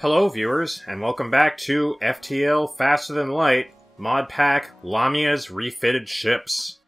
Hello, viewers, and welcome back to FTL Faster Than Light Mod Pack Lamia's Refitted Ships.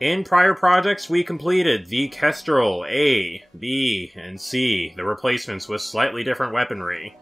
In prior projects, we completed the Kestrel A, B, and C, the replacements with slightly different weaponry.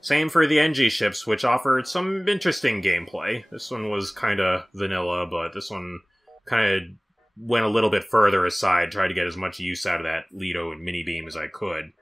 Same for the Engi ships, which offered some interesting gameplay. This one was kinda vanilla, but this one kinda went a little bit further aside, tried to get as much use out of that Leto and mini beam as I could.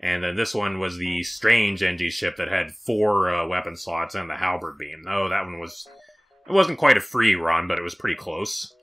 And then this one was the strange Engi ship that had four uh, weapon slots and the halberd beam. Oh, that one was... It wasn't quite a free run, but it was pretty close.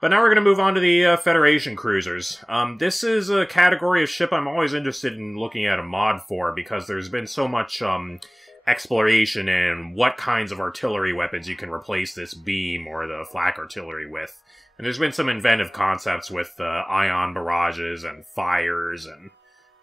But now we're going to move on to the uh, Federation cruisers. Um, this is a category of ship I'm always interested in looking at a mod for, because there's been so much um, exploration in what kinds of artillery weapons you can replace this beam or the flak artillery with. And there's been some inventive concepts with uh, ion barrages and fires and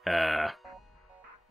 uh,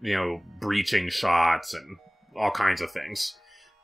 you know, breaching shots and all kinds of things.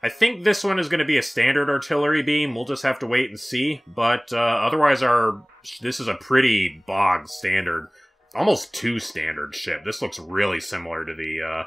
I think this one is going to be a standard artillery beam. We'll just have to wait and see. But uh, otherwise, our this is a pretty bog standard, almost too standard ship. This looks really similar to the uh,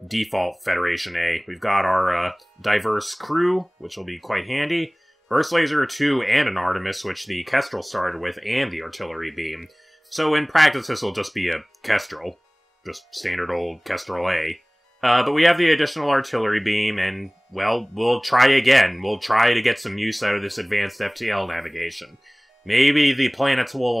default Federation A. We've got our uh, diverse crew, which will be quite handy. Burst Laser 2 and an Artemis, which the Kestrel started with, and the artillery beam. So in practice, this will just be a Kestrel just standard old Kestrel A. Uh, but we have the additional artillery beam, and, well, we'll try again. We'll try to get some use out of this advanced FTL navigation. Maybe the planets will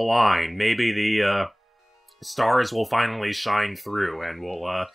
align. Maybe the uh, stars will finally shine through, and we'll uh,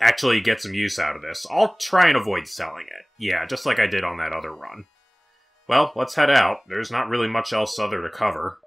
actually get some use out of this. I'll try and avoid selling it. Yeah, just like I did on that other run. Well, let's head out. There's not really much else other to cover.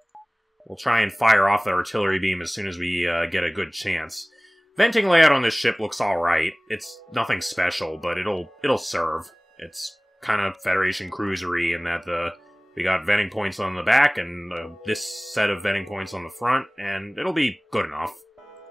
We'll try and fire off the artillery beam as soon as we uh, get a good chance. Venting layout on this ship looks alright. It's nothing special, but it'll it'll serve. It's kind of Federation cruisery in that the we got venting points on the back and uh, this set of venting points on the front, and it'll be good enough.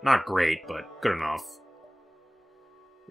Not great, but good enough.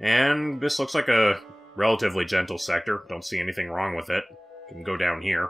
And this looks like a relatively gentle sector. Don't see anything wrong with it. Can go down here.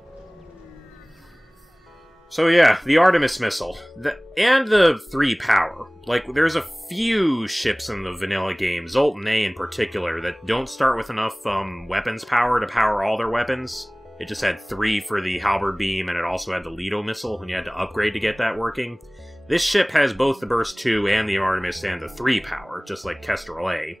So yeah, the Artemis missile. The, and the 3 power. Like, there's a few ships in the vanilla game, Zoltan A in particular, that don't start with enough um, weapons power to power all their weapons. It just had 3 for the Halberd Beam, and it also had the Leto missile, and you had to upgrade to get that working. This ship has both the Burst 2 and the Artemis and the 3 power, just like Kestrel A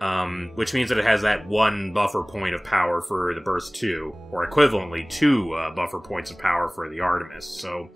um, which means that it has that one buffer point of power for the Burst 2, or equivalently two uh, buffer points of power for the Artemis, so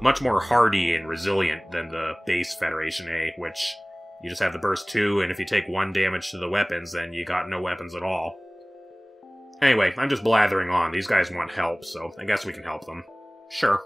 much more hardy and resilient than the base Federation A, which you just have the Burst 2, and if you take one damage to the weapons, then you got no weapons at all. Anyway, I'm just blathering on. These guys want help, so I guess we can help them. Sure.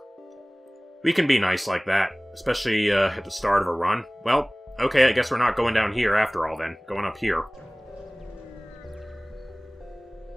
We can be nice like that, especially uh, at the start of a run. Well, Okay, I guess we're not going down here after all then. Going up here.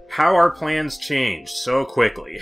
How our plans changed so quickly.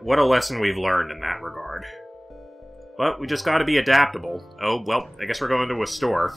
What a lesson we've learned in that regard. But we just gotta be adaptable. Oh, well, I guess we're going to a store.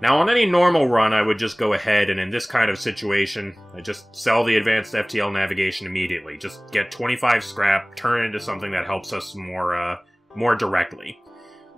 Now, on any normal run, I would just go ahead, and in this kind of situation, I just sell the advanced FTL navigation immediately. Just get 25 scrap, turn it into something that helps us more, uh, more directly.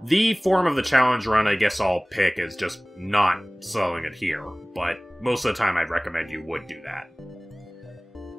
The form of the challenge run I guess I'll pick is just not selling it here, but most of the time I'd recommend you would do that.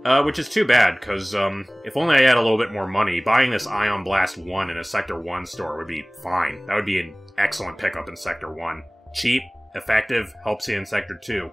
Uh, which is too bad, because um, if only I had a little bit more money, buying this Ion Blast 1 in a Sector 1 store would be fine. That would be an excellent pickup in Sector 1. Cheap, effective, helps you in Sector 2.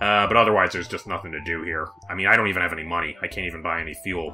Uh, but otherwise, there's just nothing to do here. I mean, I don't even have any money. I can't even buy any fuel.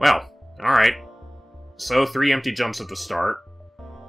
Well, alright. So, three empty jumps at the start.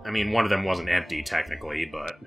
I mean, one of them wasn't empty, technically, but...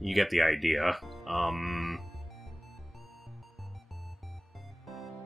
You get the idea. Um...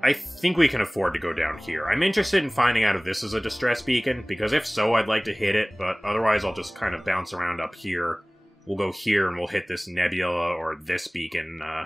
I think we can afford to go down here. I'm interested in finding out if this is a distress beacon, because if so, I'd like to hit it, but otherwise I'll just kind of bounce around up here. We'll go here and we'll hit this nebula or this beacon uh,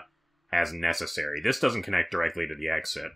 as necessary. This doesn't connect directly to the exit.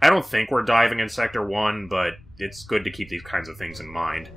I don't think we're diving in Sector 1, but it's good to keep these kinds of things in mind.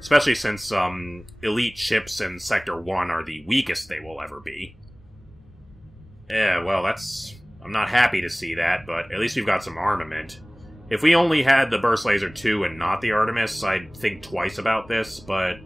Especially since um, elite ships in Sector 1 are the weakest they will ever be. Yeah, well, that's... I'm not happy to see that, but at least we've got some armament. If we only had the Burst Laser 2 and not the Artemis, I'd think twice about this, but...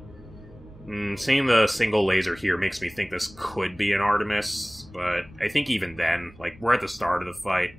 Mm, seeing the single laser here makes me think this could be an Artemis, but I think even then, like, we're at the start of the fight.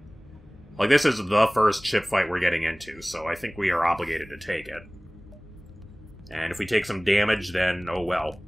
Like, this is the first ship fight we're getting into, so I think we are obligated to take it. And if we take some damage, then oh well.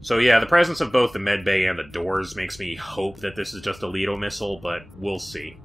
So yeah, the presence of both the medbay and the doors makes me hope that this is just a Leto missile, but we'll see.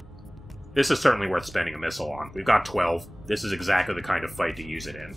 This is certainly worth spending a missile on. We've got 12. This is exactly the kind of fight to use it in.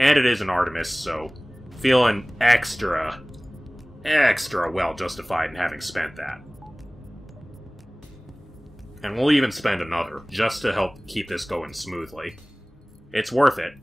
And it is an Artemis, so feeling extra, extra well justified in having spent that. And we'll even spend another, just to help keep this going smoothly. It's worth it.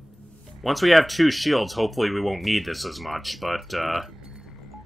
Once we have two shields, hopefully we won't need this as much, but, uh,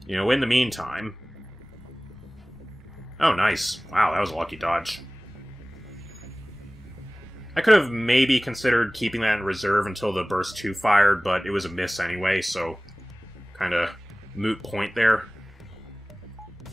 you know, in the meantime... Oh, nice. Wow, that was a lucky dodge. I could have maybe considered keeping that in reserve until the Burst 2 fired, but it was a miss anyway, so kind of moot point there.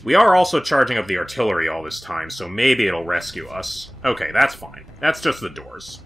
We are also charging up the artillery all this time, so maybe it'll rescue us. Okay, that's fine. That's just the doors.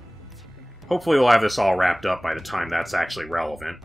Hopefully we'll have this all wrapped up by the time that's actually relevant.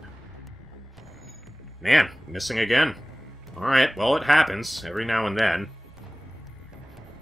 Man, missing again. Alright, well, it happens every now and then.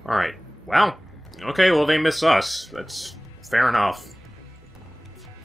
Alright, well, okay, well, they miss us. That's fair enough.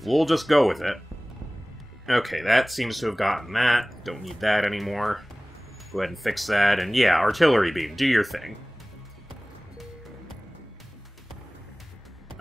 We'll just go with it. Okay, that seems to have gotten that. Don't need that anymore. Go ahead and fix that, and yeah, artillery beam, do your thing.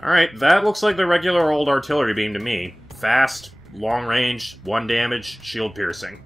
Alright, that looks like the regular old artillery beam to me. Fast, long range, one damage, shield piercing.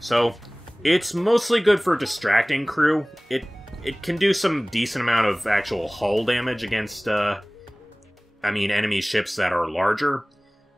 So, it's mostly good for distracting crew. It it can do some decent amount of actual hull damage against, uh, I mean, enemy ships that are larger.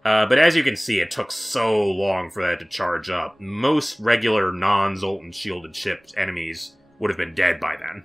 Uh, but as you can see, it took so long for that to charge up. Most regular non-Zoltan shielded ships enemies would have been dead by then.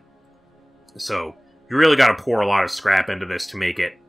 So, you really got to pour a lot of scrap into this to make it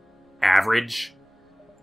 average.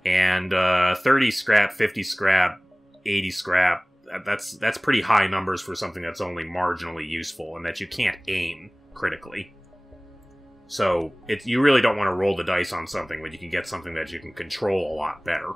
And uh, 30 scrap, 50 scrap, 80 scrap, that's that's pretty high numbers for something that's only marginally useful and that you can't aim critically. So, it, you really don't want to roll the dice on something when you can get something that you can control a lot better.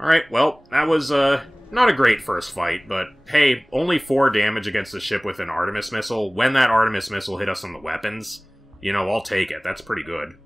Alright, well, that was, uh, not a great first fight, but hey, only 4 damage against the ship with an Artemis missile. When that Artemis missile hit us on the weapons, you know, I'll take it. That's pretty good.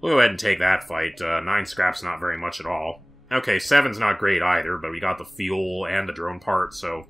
We'll go ahead and take that fight. Uh, 9 scraps not very much at all. Okay, 7's not great either, but we got the fuel and the drone part, so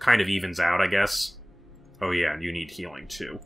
kind of evens out, I guess. Oh yeah, and you need healing too.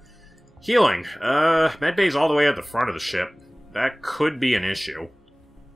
Healing. Uh, medbay's all the way at the front of the ship. That could be an issue.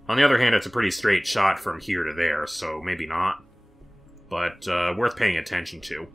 On the other hand, it's a pretty straight shot from here to there, so maybe not. But, uh, worth paying attention to.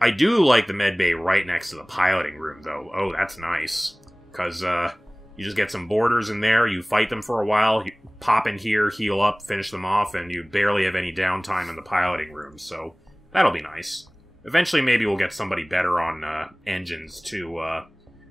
I do like the medbay right next to the piloting room, though. Oh, that's nice. Because, uh, you just get some boarders in there, you fight them for a while, you pop in here, heal up, finish them off, and you barely have any downtime in the piloting room, so that'll be nice. Eventually, maybe we'll get somebody better on uh, engines to uh,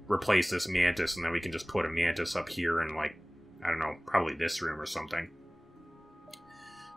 replace this Mantis, and then we can just put a Mantis up here and, like, I don't know, probably this room or something.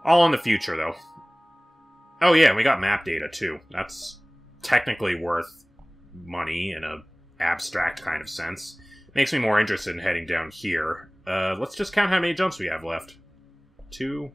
All in the future, though. Oh yeah, we got map data, too. That's technically worth money in a abstract kind of sense. Makes me more interested in heading down here. Uh, let's just count how many jumps we have left. Two,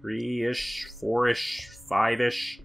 three-ish, four-ish, five-ish.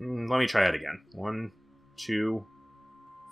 Mm, let me try that again. One, two,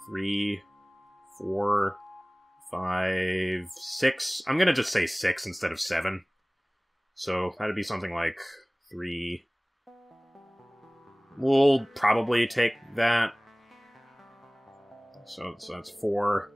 three, four, five, six. I'm gonna just say six instead of seven. So that'd be something like three. We'll probably take that. So, so that's four,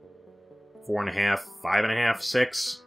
four and a half, five and a half, six.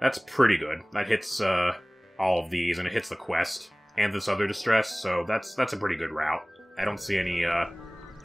That's pretty good. That hits uh, all of these, and it hits the quest and this other distress. So that's that's a pretty good route. I don't see any uh,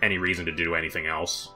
any reason to do anything else.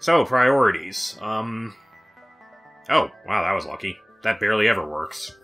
So, priorities. Um... Oh, wow, that was lucky. That barely ever works.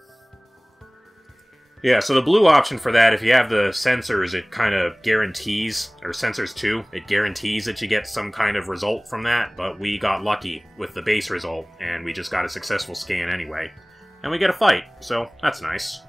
Yeah, so the blue option for that, if you have the sensors, it kind of guarantees, or sensors too, it guarantees that you get some kind of result from that, but we got lucky with the base result, and we just got a successful scan anyway. And we get a fight, so that's nice.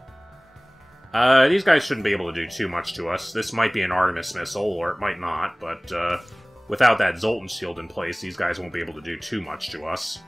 Uh, these guys shouldn't be able to do too much to us. This might be an Artemis missile, or it might not, but, uh, without that Zoltan shield in place, these guys won't be able to do too much to us.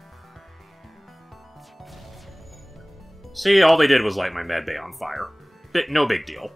See, all they did was light my medbay on fire. bit, no big deal.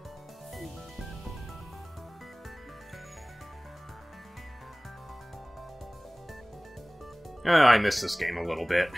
Uh, I missed this game a little bit.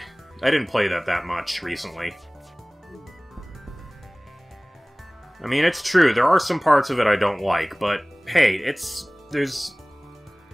I didn't play that that much recently. I mean, it's true, there are some parts of it I don't like, but hey, it's... there's...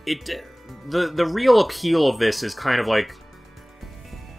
it... the, the real appeal of this is kind of like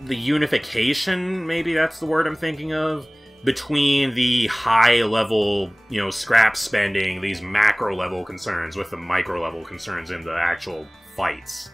the unification, maybe that's the word I'm thinking of, between the high level, you know, scrap spending, these macro level concerns with the micro level concerns in the actual fights.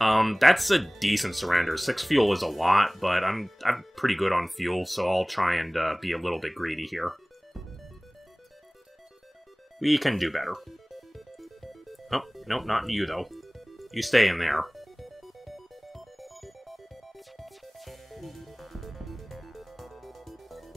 Um, that's a decent surrender. Six fuel is a lot, but I'm I'm pretty good on fuel, so I'll try and uh, be a little bit greedy here. We can do better. Oh, nope, not you, though. You stay in there.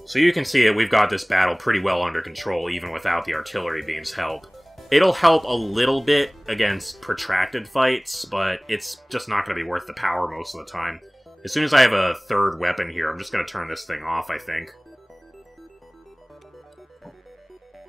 So you can see it, we've got this battle pretty well under control, even without the artillery beam's help. It'll help a little bit against protracted fights, but it's just not going to be worth the power most of the time. As soon as I have a third weapon here, I'm just going to turn this thing off, I think.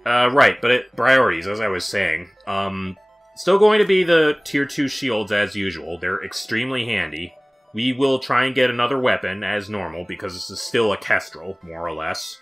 Uh, right, but it, priorities, as I was saying. Um, still going to be the Tier 2 shields as usual. They're extremely handy. We will try and get another weapon as normal, because this is still a Kestrel, more or less.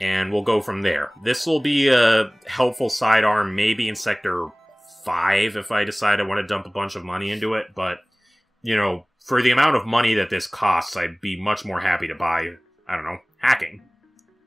And we'll go from there. This will be a helpful sidearm maybe in Sector 5 if I decide I want to dump a bunch of money into it, but, you know, for the amount of money that this costs, I'd be much more happy to buy, I don't know, hacking.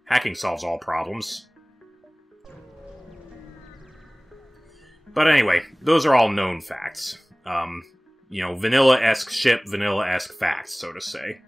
Hacking solves all problems. But anyway, those are all known facts. Um, you know, vanilla-esque ship, vanilla-esque facts, so to say.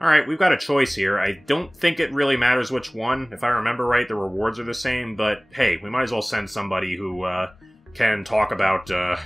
Alright, we've got a choice here. I don't think it really matters which one. If I remember right, the rewards are the same, but hey, we might as well send somebody who uh, can talk about uh,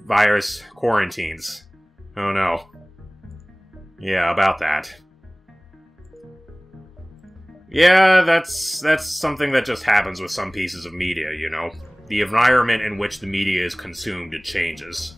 virus quarantines. Oh no. Yeah, about that. Yeah, that's that's something that just happens with some pieces of media, you know. The environment in which the media is consumed, changes.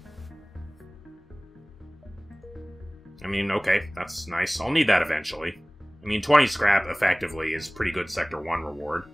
I mean, okay, that's nice. I'll need that eventually. I mean, 20 scrap, effectively, is pretty good Sector 1 reward.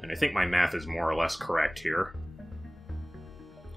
And I think my math is more or less correct here.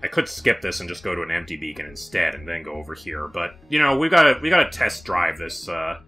I could skip this and just go to an empty beacon instead, and then go over here. But you know, we've gotta we gotta test drive this uh,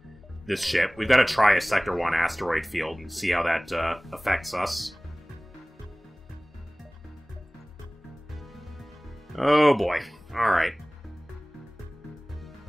this ship. We've got to try a Sector One asteroid field and see how that uh, affects us. Oh boy! All right.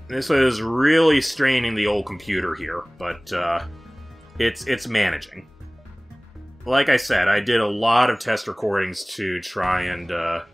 This is really straining the old computer here, but uh, it's it's managing. Like I said, I did a lot of test recordings to try and uh,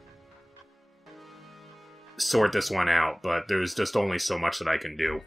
sort this one out, but there's just only so much that I can do.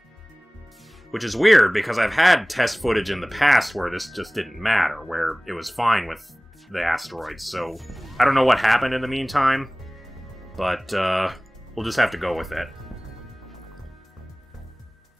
Which is weird, because I've had test footage in the past where this just didn't matter, where it was fine with the asteroids, so I don't know what happened in the meantime, but uh, we'll just have to go with it.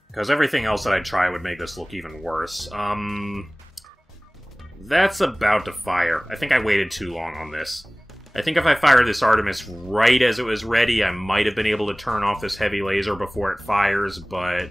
Because everything else that I try would make this look even worse. Um, that's about to fire. I think I waited too long on this. I think if I fired this Artemis right as it was ready, I might have been able to turn off this heavy laser before it fires, but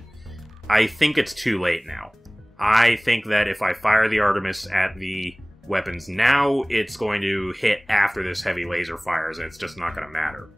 I think it's too late now. I think that if I fire the Artemis at the weapons now, it's going to hit after this heavy laser fires, and it's just not going to matter.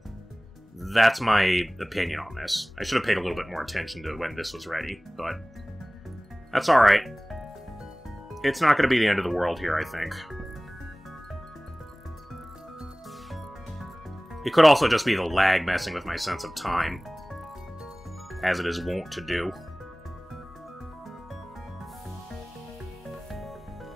That's my opinion on this. I should have paid a little bit more attention to when this was ready, but that's alright. It's not going to be the end of the world here, I think. It could also just be the lag messing with my sense of time, as it is wont to do.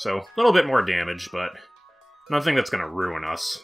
So, a little bit more damage, but nothing that's going to ruin us.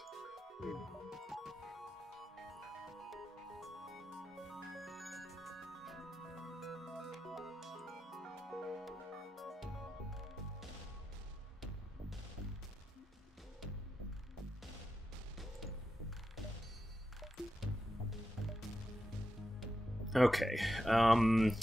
Okay, um,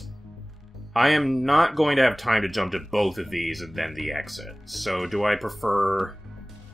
I am not going to have time to jump to both of these and then the exit. So do I prefer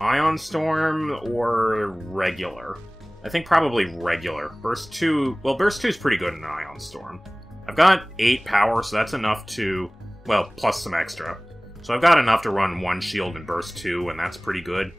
Ion Storm or regular? I think probably regular. Burst 2... Well, Burst 2 is pretty good in Ion Storm. I've got 8 power, so that's enough to... Well, plus some extra. So I've got enough to run 1 shield in Burst 2, and that's pretty good.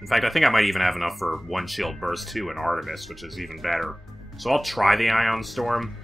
In fact, I think I might even have enough for 1 shield Burst 2 in Artemis, which is even better. So I'll try the Ion Storm.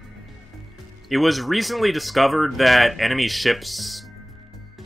It was recently discovered that enemy ships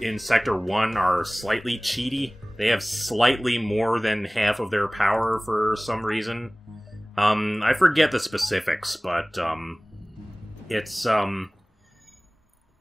in Sector 1 are slightly cheaty. They have slightly more than half of their power for some reason. Um, I forget the specifics, but, um, it's, um,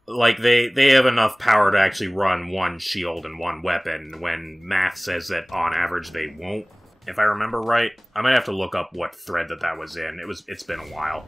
like, they, they have enough power to actually run one shield and one weapon, when math says that on average they won't, if I remember right. I might have to look up what thread that that was in. It was, it's been a while.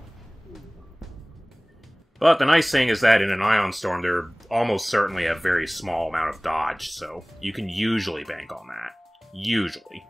But the nice thing is that in an Ion Storm, they're almost certainly a very small amount of dodge, so you can usually bank on that. Usually.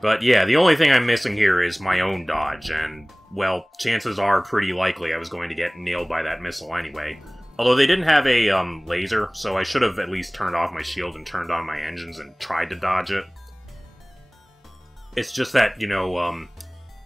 But yeah, the only thing I'm missing here is my own dodge, and, well, chances are pretty likely I was going to get nailed by that missile anyway. Although they didn't have a um, laser, so I should have at least turned off my shield and turned on my engines and tried to dodge it. It's just that, you know, um,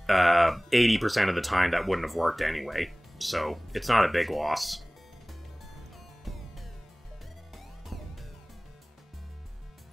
uh, 80% of the time that wouldn't have worked anyway. So, it's not a big loss.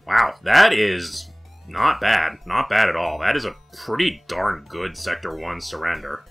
Wow, that is not bad. Not bad at all. That is a pretty darn good Sector 1 surrender.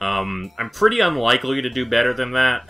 Um, I'm pretty unlikely to do better than that.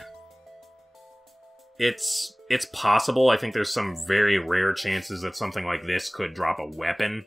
It's it's possible. I think there's some very rare chances that something like this could drop a weapon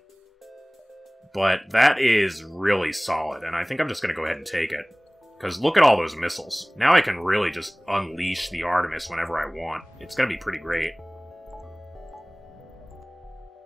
but that is really solid, and I think I'm just going to go ahead and take it. Because look at all those missiles. Now I can really just unleash the Artemis whenever I want. It's going to be pretty great.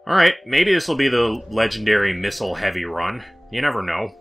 Alright, maybe this will be the legendary missile-heavy run. You never know.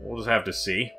We'll just have to see.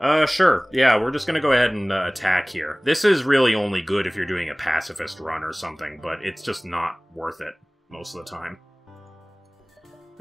Uh, sure. Yeah, we're just gonna go ahead and uh, attack here. This is really only good if you're doing a pacifist run or something, but it's just not worth it most of the time.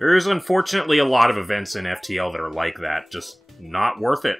There's unfortunately a lot of events in FTL that are like that, just not worth it.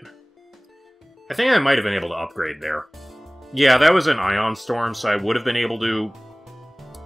I think I might have been able to upgrade there. Yeah, that was an Ion Storm, so I would have been able to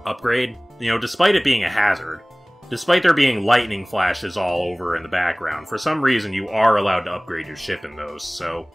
upgrade. You know, despite it being a hazard, despite there being lightning flashes all over in the background, for some reason you are allowed to upgrade your ship in those, so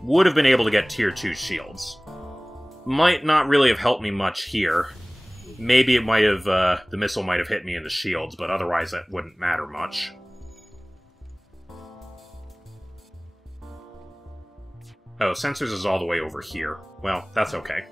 would have been able to get Tier 2 shields. Might not really have helped me much here, Maybe it might have, uh, the missile might have hit me in the shields, but otherwise that wouldn't matter much. Oh, sensors is all the way over here. Well, that's okay.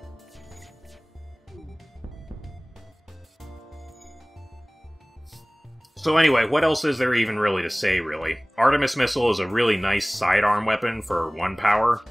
So anyway, what else is there even really to say, really? Artemis Missile is a really nice sidearm weapon for one power,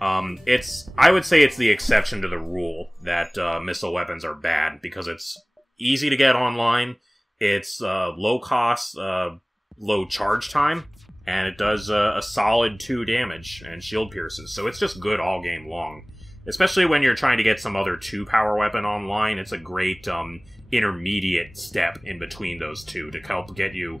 um, it's I would say it's the exception to the rule that uh, missile weapons are bad because it's easy to get online, it's uh, low cost, uh, low charge time, and it does uh, a solid two damage and shield pierces. So it's just good all game long. Especially when you're trying to get some other two power weapon online, it's a great um, intermediate step in between those two to help get you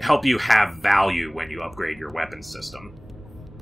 help you have value when you upgrade your weapon system.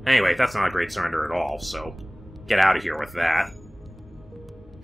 Anyway, that's not a great surrender at all, so get out of here with that.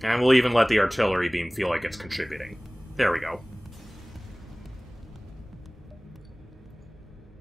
And we'll even let the artillery beam feel like it's contributing. There we go.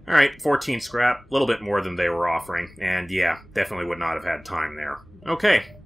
Alright, 14 scrap. A little bit more than they were offering. And yeah, definitely would not have had time there. Okay.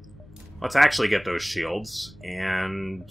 Let's actually get those shields. And...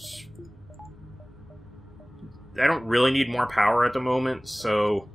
I don't really need more power at the moment, so...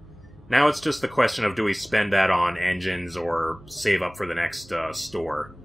Now it's just the question of do we spend that on engines or save up for the next uh, store.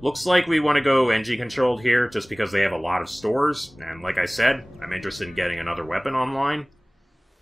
Looks like we want to go NG controlled here just because they have a lot of stores, and like I said, I'm interested in getting another weapon online.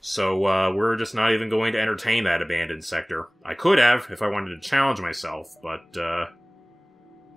So uh, we're just not even going to entertain that abandoned sector. I could have if I wanted to challenge myself, but uh,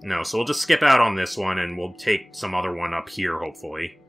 no, so we'll just skip out on this one and we'll take some other one up here, hopefully.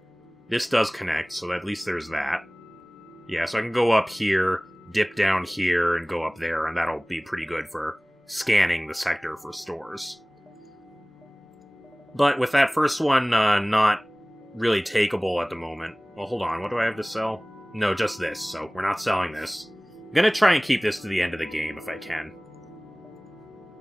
This does connect, so at least there's that. Yeah, so I can go up here, dip down here and go up there, and that'll be pretty good for scanning the sector for stores. But with that first one uh, not really takeable at the moment... Well, hold on, what do I have to sell? No, just this, so we're not selling this. I'm gonna try and keep this to the end of the game if I can.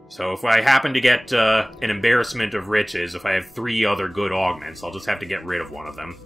So if I happen to get uh, an embarrassment of riches, if I have three other good augments, I'll just have to get rid of one of them.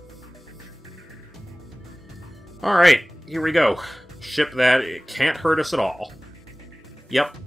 Alright, here we go. Ship that, it can't hurt us at all. Yep.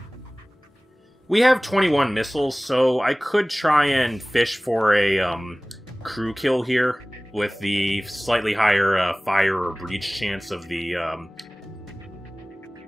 We have 21 missiles, so I could try and fish for a um, crew kill here with the slightly higher uh, fire or breach chance of the um,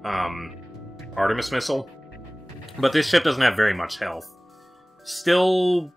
um, Artemis missile. But this ship doesn't have very much health. Still,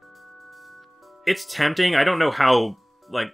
it's tempting. I don't know how, like,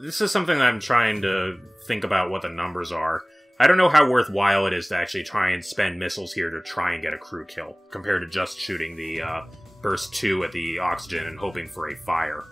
this is something I'm trying to think about what the numbers are. I don't know how worthwhile it is to actually try and spend missiles here to try and get a crew kill, compared to just shooting the uh, Burst 2 at the oxygen and hoping for a fire.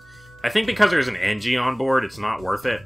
I think because there's an Engi on board, it's not worth it,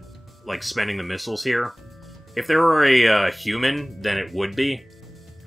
like, spending the missiles here. If there were a uh, human, then it would be.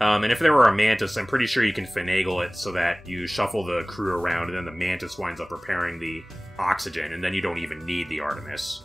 Um, and if there were a Mantis, I'm pretty sure you can finagle it so that you shuffle the crew around and then the Mantis winds up repairing the oxygen, and then you don't even need the Artemis.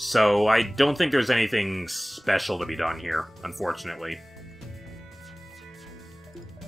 So I don't think there's anything special to be done here, unfortunately.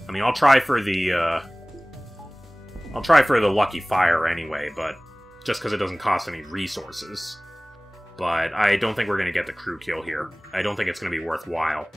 I mean, I'll try for the, uh, I'll try for the Lucky Fire anyway, but just because it doesn't cost any resources. But I don't think we're going to get the crew kill here. I don't think it's going to be worthwhile.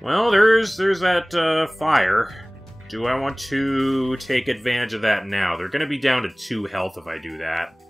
Well, there's there's that uh, fire. Do I want to take advantage of that now? They're going to be down to 2 health if I do that.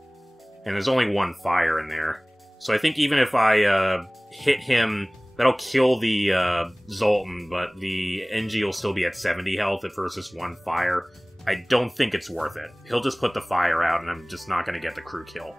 And there's only one fire in there. So I think even if I uh, hit him, that'll kill the uh, Zoltan, but the Engi will still be at 70 health at versus one fire. I don't think it's worth it. He'll just put the fire out, and I'm just not going to get the crew kill.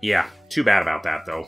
Yeah, too bad about that, though.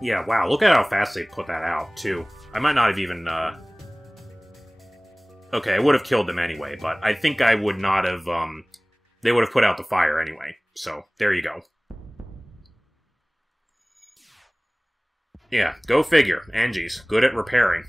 Yeah, wow, look at how fast they put that out, too. I might not have even, uh, Okay, I would have killed them anyway, but I think I would not have, um... They would have put out the fire anyway. So, there you go. Yeah, go figure. Engi's good at repairing.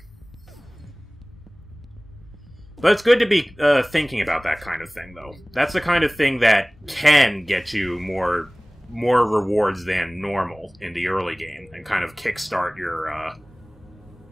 But it's good to be uh, thinking about that kind of thing, though. That's the kind of thing that can get you more more rewards than normal in the early game, and kind of kickstart your uh,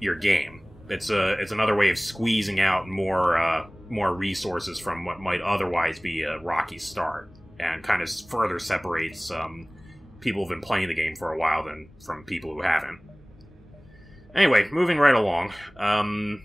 your game. It's a it's another way of squeezing out more uh, more resources from what might otherwise be a rocky start, and kind of further separates um, people who've been playing the game for a while than from people who haven't. Anyway, moving right along. Um,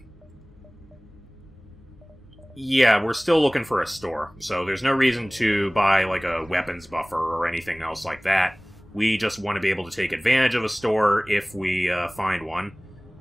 yeah, we're still looking for a store, so there's no reason to buy like a weapons buffer or anything else like that. We just want to be able to take advantage of a store if we uh, find one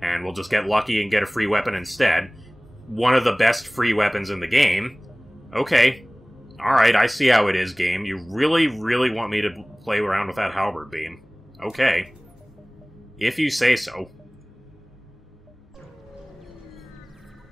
and we'll just get lucky and get a free weapon instead. One of the best free weapons in the game. Okay. Alright, I see how it is, game. You really, really want me to play around with that halberd beam. Okay. If you say so.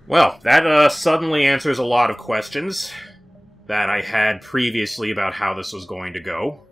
Well, that uh, suddenly answers a lot of questions that I had previously about how this was going to go.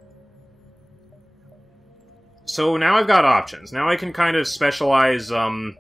So now I've got options. Now I can kind of specialize, um...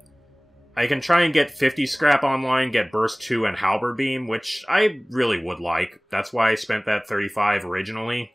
I can try and get 50 scrap online, get Burst 2 and Halberd Beam, which I really would like. That's why I spent that 35 originally.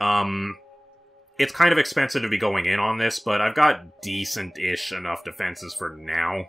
Um... It's kind of expensive to be going in on this, but I've got decent-ish enough defenses for now.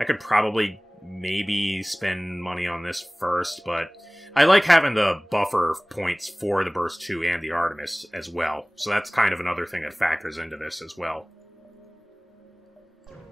I could probably maybe spend money on this first, but I like having the buffer points for the Burst 2 and the Artemis as well, so that's kind of another thing that factors into this as well.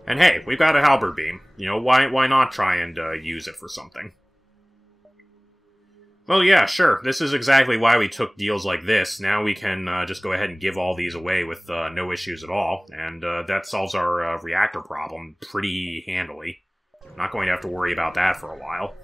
And hey, we've got a halberd beam. You know, why why not try and uh, use it for something? Well, yeah, sure. This is exactly why we took deals like this. Now we can uh, just go ahead and give all these away with uh, no issues at all, and uh, that solves our uh, reactor problem pretty handily. Not going to have to worry about that for a while.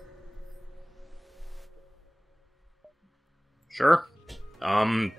Sure. Um...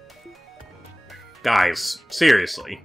Guys, seriously.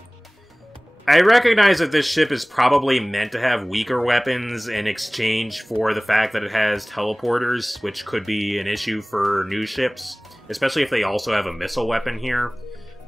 I recognize that this ship is probably meant to have weaker weapons in exchange for the fact that it has teleporters, which could be an issue for new ships, especially if they also have a missile weapon here.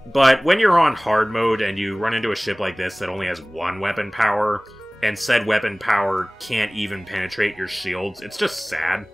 But when you're on hard mode and you run into a ship like this that only has one weapon power, and said weapon power can't even penetrate your shields. It's just sad.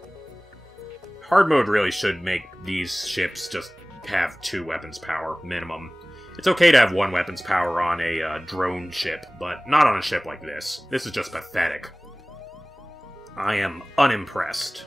Hard mode really should make these ships just have two weapons power, minimum. It's okay to have one weapon's power on a uh, drone ship, but not on a ship like this. This is just pathetic. I am unimpressed.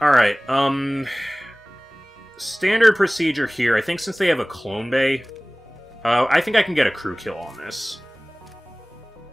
Alright, um... Standard procedure here, I think since they have a clone bay, uh, I think I can get a crew kill on this.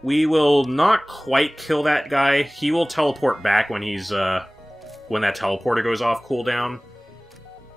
We will not quite kill that guy. He will teleport back when he's, uh, when that teleporter goes off cooldown.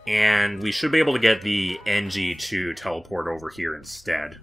And we should be able to get the Engi to teleport over here instead.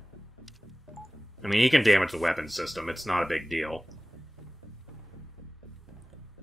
I mean, he can damage the weapon system. It's not a big deal.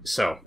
So,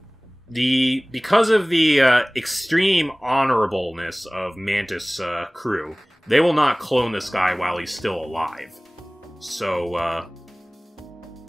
the because of the uh, extreme honorableness of Mantis uh, crew, they will not clone this guy while he's still alive. So, uh,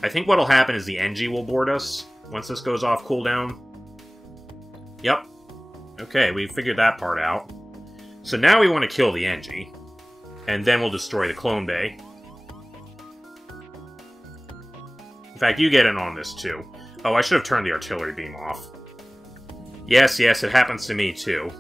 I think what'll happen is the Engi will board us once this goes off cooldown. Yep, Okay, we figured that part out. So now we want to kill the Engi, And then we'll destroy the clone bay. In fact, you get in on this too. Oh, I should have turned the artillery beam off. Yes, yes, it happens to me too.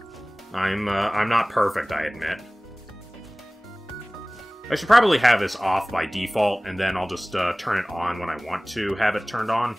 I'm, uh, I'm not perfect, I admit. I should probably have this off by default, and then I'll just uh, turn it on when I want to have it turned on.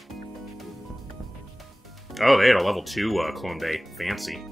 Oh, they had a level 2 uh, Clone Bay. Fancy.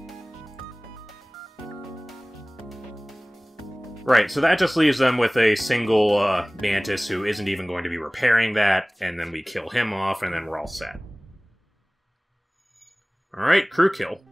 Right, so that just leaves them with a single uh, Mantis who isn't even going to be repairing that, and then we kill him off, and then we're all set. Alright, crew kill.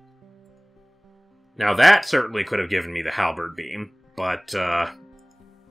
Now that certainly could have given me the halberd beam, but, uh,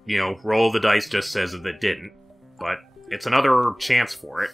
you know, roll the dice just says that it didn't. But it's another chance for it.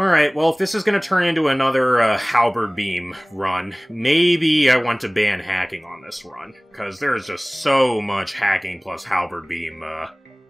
Alright, well, if this is going to turn into another uh, Halberd Beam run, maybe I want to ban hacking on this run, because there's just so much hacking plus Halberd Beam uh,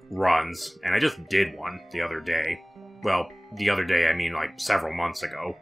runs, and I just did one the other day. Well, the other day, I mean like several months ago.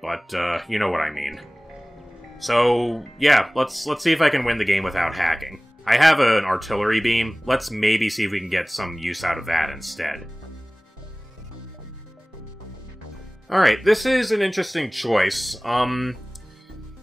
But, uh, you know what I mean. So, yeah, let's let's see if I can win the game without hacking. I have an artillery beam. Let's maybe see if we can get some use out of that instead. Alright, this is an interesting choice. Um,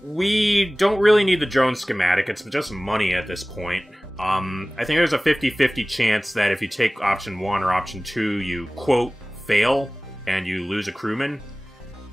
we don't really need the drone schematic, it's just money at this point. Um, I think there's a 50-50 chance that if you take option 1 or option 2, you, quote, fail, and you lose a crewman.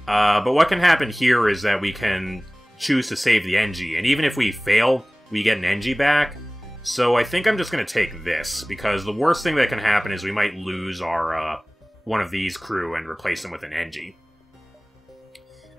Uh, but what can happen here is that we can choose to save the Engi, and even if we fail, we get an Engi back. So I think I'm just going to take this, because the worst thing that can happen is we might lose our, uh, one of these crew and replace them with an Engi.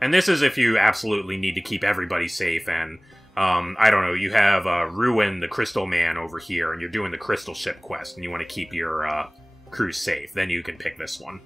And this is if you absolutely need to keep everybody safe and, um, I don't know, you have uh, Ruwen the Crystal Man over here and you're doing the Crystal Ship quest and you want to keep your uh, crew safe, then you can pick this one.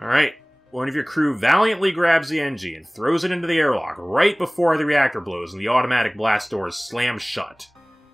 Alright, one of your crew valiantly grabs the Engi and throws it into the airlock right before the reactor blows and the automatic blast doors slam shut.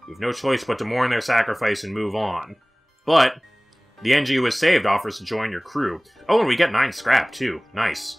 You have no choice but to mourn their sacrifice and move on. But, the who is saved offers to join your crew. Oh, and we get 9 scrap, too. Nice.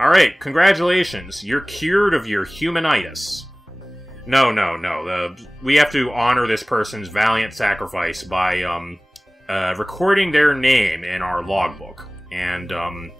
Alright, congratulations. You're cured of your humanitis. No, no, no. The, we have to honor this person's valiant sacrifice by um, uh, recording their name in our logbook. And um,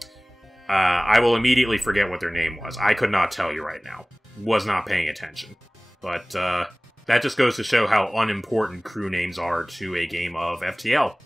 uh, I will immediately forget what their name was. I could not tell you right now. Was not paying attention. But uh, that just goes to show how unimportant crew names are to a game of FTL.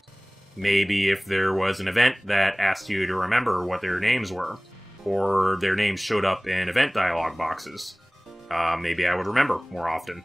Maybe if there was an event that asked you to remember what their names were, or their names showed up in event dialog boxes. Uh, maybe I would remember more often.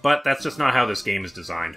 But that's just not how this game is designed.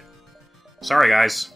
Sorry, guys.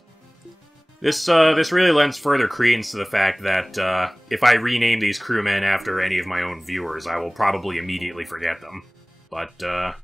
This, uh, this really lends further credence to the fact that, uh, if I rename these crewmen after any of my own viewers, I will probably immediately forget them. But, uh,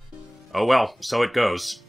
oh well, so it goes.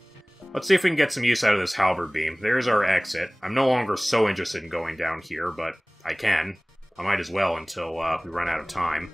Let's see if we can get some use out of this halberd beam. There's our exit. I'm no longer so interested in going down here, but I can. I might as well until uh, we run out of time.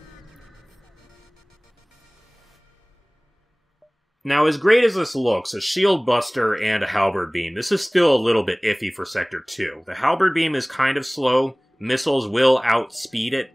Now, as great as this looks, a shield buster and a halberd beam, this is still a little bit iffy for Sector 2. The halberd beam is kind of slow, missiles will outspeed it,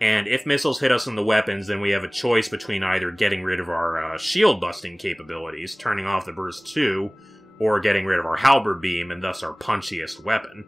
And if missiles hit us in the weapons, then we have a choice between either getting rid of our uh, shield busting capabilities, turning off the Burst 2, or getting rid of our Halberd Beam, and thus our punchiest weapon.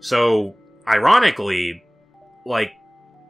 So, ironically, like,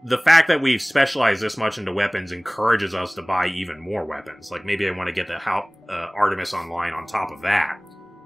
the fact that we've specialized this much into weapons encourages us to buy even more weapons. Like, maybe I want to get the Hal- uh, Artemis online on top of that,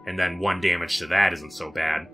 and then one damage to that isn't so bad.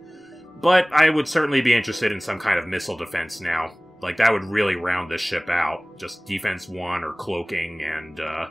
But I would certainly be interested in some kind of missile defense now. Like, that would really round this ship out. Just defense 1 or cloaking, and, uh,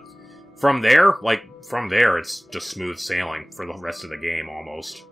from there, like, from there, it's just smooth sailing for the rest of the game, almost.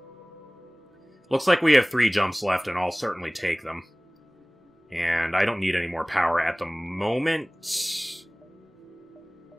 Looks like we have three jumps left, and I'll certainly take them. And I don't need any more power at the moment.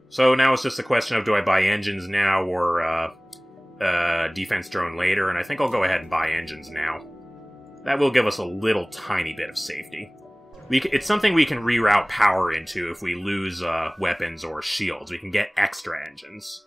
So now it's just a question of do I buy engines now or uh, uh, defense drone later, and I think I'll go ahead and buy engines now. That will give us a little tiny bit of safety. We c- it's something we can reroute power into if we lose uh, weapons or shields. We can get extra engines.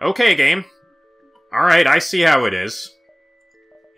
Okay, game. Alright, I see how it is.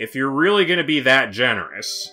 If you're really going to be that generous,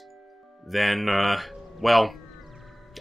then, uh, well,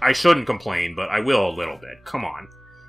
I shouldn't complain, but I will a little bit. Come on.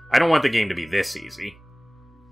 I don't want the game to be this easy.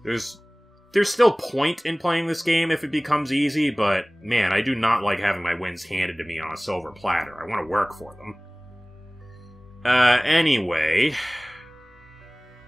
There's there's still point in playing this game if it becomes easy, but man, I do not like having my wins handed to me on a silver platter. I want to work for them. Uh, anyway.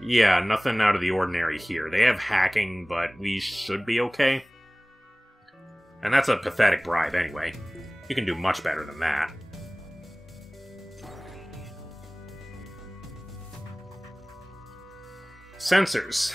Yeah, nothing out of the ordinary here. They have hacking, but we should be okay. And that's a pathetic bribe anyway. You can do much better than that. Sensors.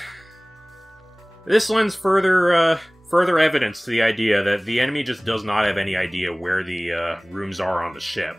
This lends further uh, further evidence to the idea that the enemy just does not have any idea where the uh, rooms are on the ship.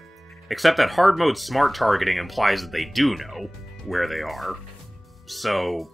Except that hard mode smart targeting implies that they do know where they are. So,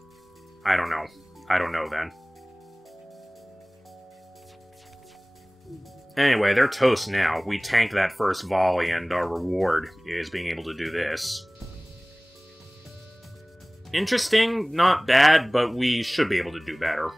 I don't know. I don't know then. Anyway, they're toast now. We tank that first volley, and our reward is being able to do this. Interesting, not bad, but we should be able to do better.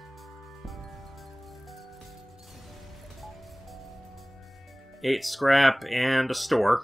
Eight scrap and a store.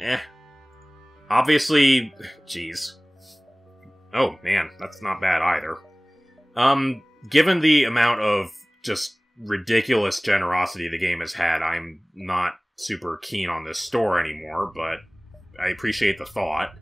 Eh. Obviously, jeez. Oh, man, that's not bad either. Um, given the amount of just ridiculous generosity the game has had, I'm not super keen on this store anymore, but I appreciate the thought.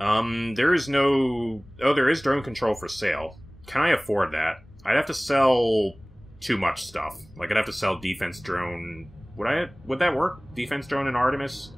Um, there is no... Oh, there is drone control for sale. Can I afford that? I'd have to sell too much stuff. Like, I'd have to sell defense drone... Would I... Would that work? Defense drone and Artemis?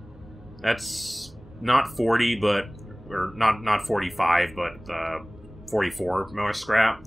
That's not 40, but... Or not, not 45, but, uh, 44 more scrap.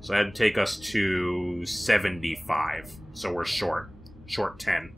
So that'd take us to 75. So we're short. Short 10.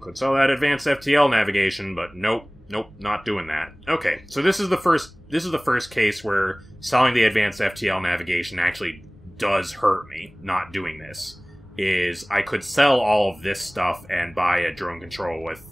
Could sell that advanced FTL navigation, but nope. Nope, not doing that. Okay, so this is the first this is the first case where selling the advanced FTL navigation actually does hurt me not doing this. Is I could sell all of this stuff and buy a drone control with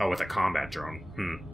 oh with a combat drone. Hmm.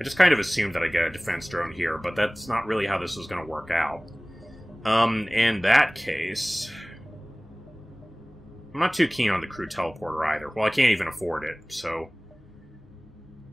I just kind of assumed that I'd get a defense drone here, but that's not really how this was going to work out. Um, in that case... I'm not too keen on the crew teleporter either. Well, I can't even afford it, so...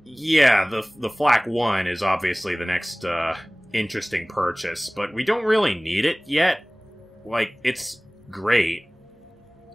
Yeah, the, the Flak 1 is obviously the next, uh, interesting purchase, but we don't really need it yet. Like, it's great.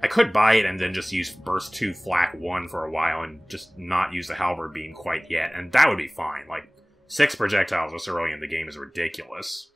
I could buy it and then just use Burst 2 Flak 1 for a while and just not use the Halberd Beam quite yet, and that would be fine. Like, six projectiles this early in the game is ridiculous.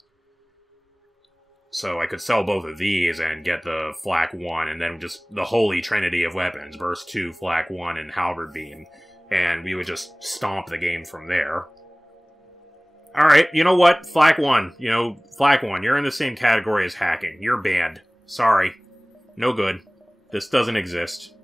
So I could sell both of these and get the Flak 1, and then just the holy trinity of weapons, Burst 2, Flak 1, and Halberd Beam, and we would just stomp the game from there. Alright, you know what? Flak 1, you know, Flak 1, you're in the same category as hacking. You're banned. Sorry. No good. This doesn't exist.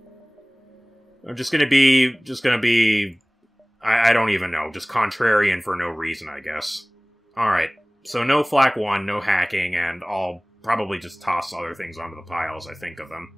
I'm just gonna be, just gonna be, I, I don't even know, just contrarian for no reason, I guess. Alright, so no Flak 1, no hacking, and I'll probably just toss other things onto the pile as I think of them.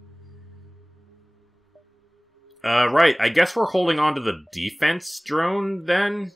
Uh, right, I guess we're holding on to the defense drone, then?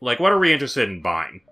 Like, what are we interested in buying?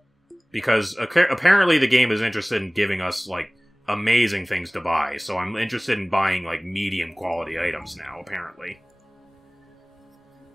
Because apparently the game is interested in giving us, like, amazing things to buy, so I'm interested in buying, like, medium quality items now, apparently.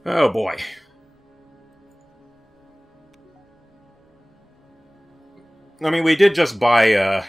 Oh boy. I mean, we did just buy uh,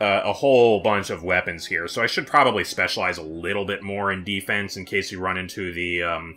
uh, a whole bunch of weapons here, so I should probably specialize a little bit more in defense in case we run into the um,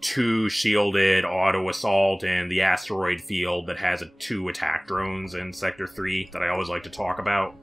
two shielded auto assault and the asteroid field that has a two attack drones in Sector 3 that I always like to talk about.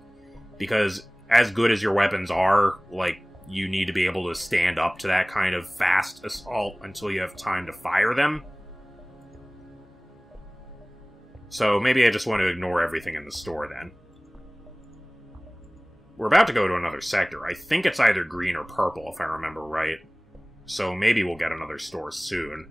Because as good as your weapons are, like, you need to be able to stand up to that kind of fast assault until you have time to fire them. So maybe I just want to ignore everything in the store then. We're about to go to another sector. I think it's either green or purple, if I remember right. So maybe we'll get another store soon.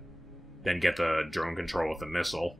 Then get the drone control with the missile.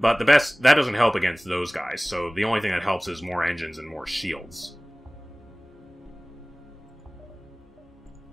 But the best... That doesn't help against those guys, so the only thing that helps is more engines and more shields.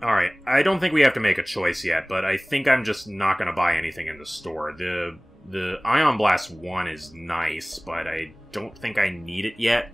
Alright, I don't think we have to make a choice yet, but I think I'm just not going to buy anything in the store. The the Ion Blast 1 is nice, but I don't think I need it yet,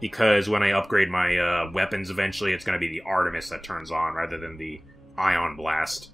because when I upgrade my uh, weapons eventually, it's going to be the Artemis that turns on rather than the Ion Blast,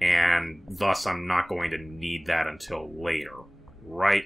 and thus I'm not going to need that until later, right?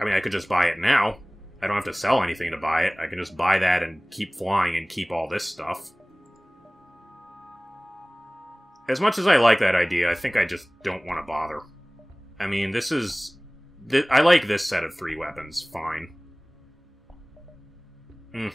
I mean, I could just buy it now. I don't have to sell anything to buy it. I can just buy that and keep flying and keep all this stuff. As much as I like that idea, I think I just don't want to bother. I mean, this is... Th I like this set of three weapons, fine. Hmm.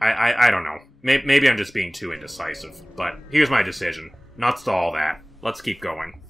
I, I, I don't know. Maybe, maybe I'm just being too indecisive, but here's my decision. Nuts to all that. Let's keep going.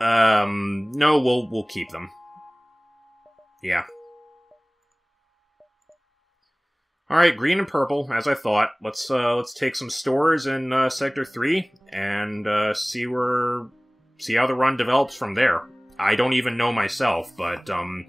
Um, no, we'll we'll keep them. Yeah. All right, green and purple, as I thought. Let's uh, let's take some stores in uh, Sector Three and uh, see where see how the run develops from there. I don't even know myself, but um,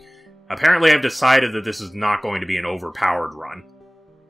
apparently I've decided that this is not going to be an overpowered run.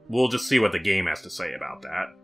We'll just see what the game has to say about that.